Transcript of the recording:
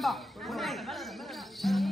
慢点